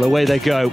Well, away they go.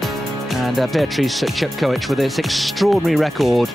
And uh, Beatrice Chepkoech with this extraordinary record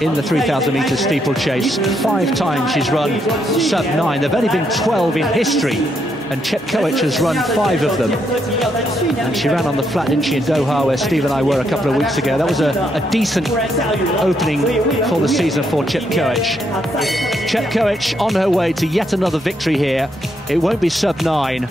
in the 3,000 metre steeplechase. Five times she's run sub nine. There have only been 12 in history, and Chepkoech has run five of them. And she ran on the flat, didn't she, in Doha, where Steve and I were a couple of weeks ago. That was a, a decent opening for the season for Chepkoech. Chepkoech on her way to yet another victory here. It won't be sub nine,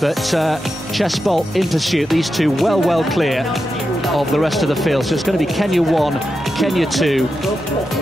but uh, Chespol in pursuit. These two well, well clear of the rest of the field. So it's going to be Kenya 1, Kenya 2,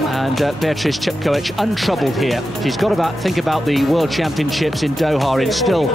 and uh, Beatrice Chepkoech untroubled here. She's got to think about the World Championships in Doha in still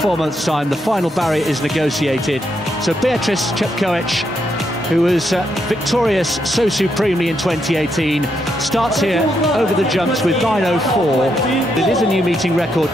four months' time. The final barrier is negotiated. So Beatrice Chepkoech, who was uh, victorious so supremely in 2018, starts here over the jumps with 9.04. It is a new meeting record.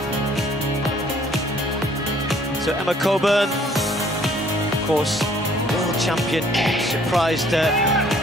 So Emma Coburn, of course, world champion, surprised uh,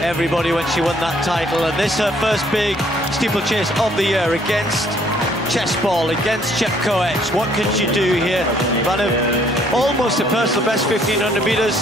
everybody when she won that title. And this her first big steeplechase of the year against Chespol, against Chepkoech. What can she do here? Ran a, almost a personal best 1500 metres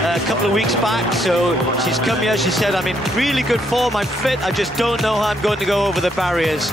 uh, a couple of weeks back. So she's come here, she said, I'm in really good form, I'm fit, I just don't know how I'm going to go over the barriers.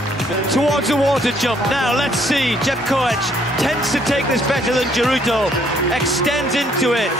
Towards the water jump. Now let's see, Chepkoech tends to take this better than Jeruto, extends into it.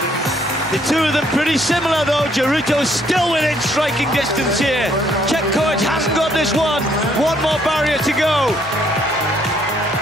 The two of them pretty similar though. Jeruto's still within striking distance here. Chepkoech hasn't got this one. One more barrier to go.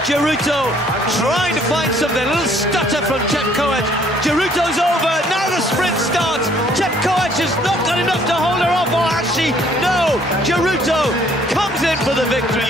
Jeruto trying to find something. A little stutter from Chepkoech. Jeruto's over. Now the sprint starts. Chepkoech has not got enough to hold her off, or has she? No. Jeruto comes in for the victory.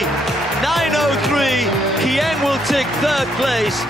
9.03. Kiyeng will take third place.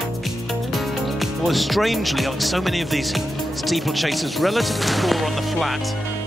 Well, strangely, on so many of these steeplechasers, relatively poor on the flat.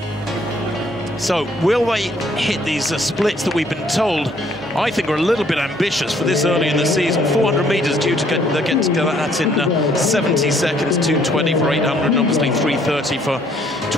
So, will they hit these uh, splits that we've been told, I think are a little bit ambitious for this early in the season. 400 metres due to get, they get to that's in uh, 70 seconds, 220 for 800, and obviously 330 for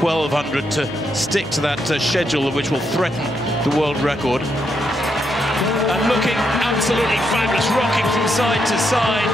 1200 to stick to that uh, schedule which will threaten the world record. And looking absolutely fabulous, rocking from side to side.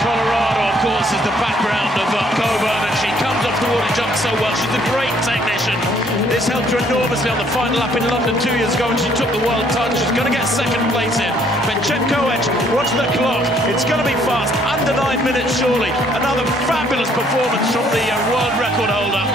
Colorado, of course, is the background of uh, Coburn, and she comes off the water jump so well. She's a great technician. This helped her enormously on the final lap in London two years ago, and she took the world title. She's going to get second place in. But Chepkoech, watch the clock. It's going to be fast, under nine minutes surely. Another fabulous performance from the uh, world record holder.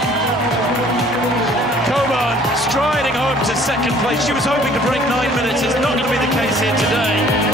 Striding home to second place. She was hoping to break nine minutes. It's not going to be the case here today.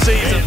Season.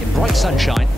In bright sunshine.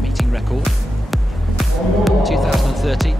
Meeting record. 2030.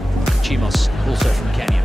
Chemos, also from Kenya.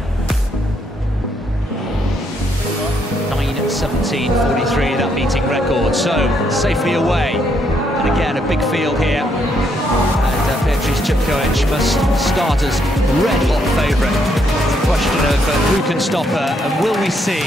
9.17.43, that meeting record. So, safely away. And again, a big field here. And uh, Beatrice Chepkoech must start as red-hot favourite. It's a question of uh, who can stop her, and will we see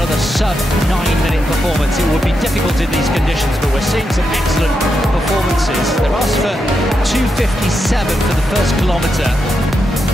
another sub-nine-minute performance? It would be difficult in these conditions, but we're seeing some excellent performances. They're asked for 2.57 for the first kilometre.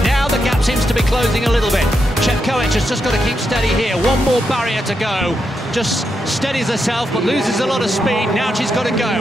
Now the gap seems to be closing a little bit. Chepkoech has just got to keep steady here. One more barrier to go. Just steadies herself, but loses a lot of speed. Now she's got to go.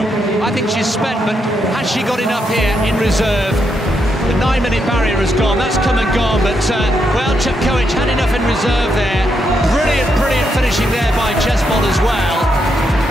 I think she's spent, but has she got enough here in reserve? The nine-minute barrier has gone. That's come and gone, but, uh, well, Chepkoech had enough in reserve there. Brilliant, brilliant finishing there by Chespol as well.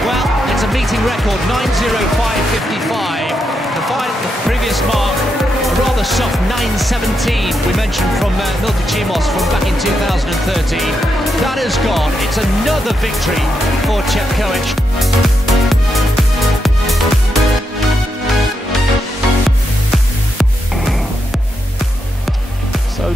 Well, it's a meeting record, 9.05.55. The, the previous mark rather soft 9.17 we mentioned from uh, Chemos from back in 2013. That has gone. It's another victory for Chepkoech.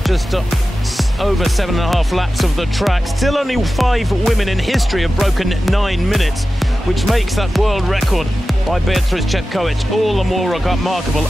Just uh, over seven and a half laps of the track. Still only five women in history have broken nine minutes, which makes that world record by Beatrice Chepkoech all the more remarkable,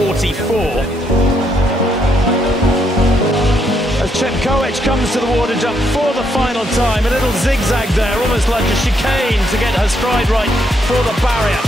8.44. As Chepkoech comes to the water jump for the final time, a little zigzag there, almost like a chicane to get her stride right for the barrier.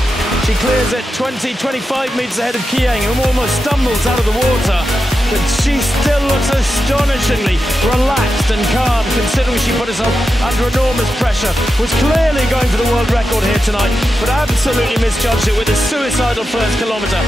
She clears it 20, 25 metres ahead of Kiyeng, who almost stumbles out of the water. But she still looks astonishingly relaxed and calm considering she put herself under enormous pressure. Was clearly going for the world record here tonight, but absolutely misjudged it with a suicidal first kilometre.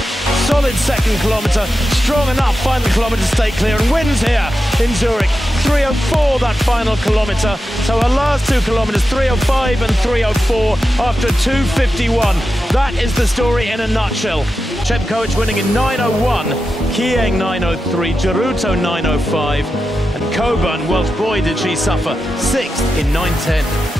Solid second kilometre, strong enough final kilometre to stay clear and wins here in Zurich. 304 that final kilometre. So her last two kilometres, 305 and 304 after 251. That is the story in a nutshell. Chepkoech winning in 901, Kiyeng 903, Jeruto 905, and Coburn, Welsh boy, did she suffer, sixth in 910.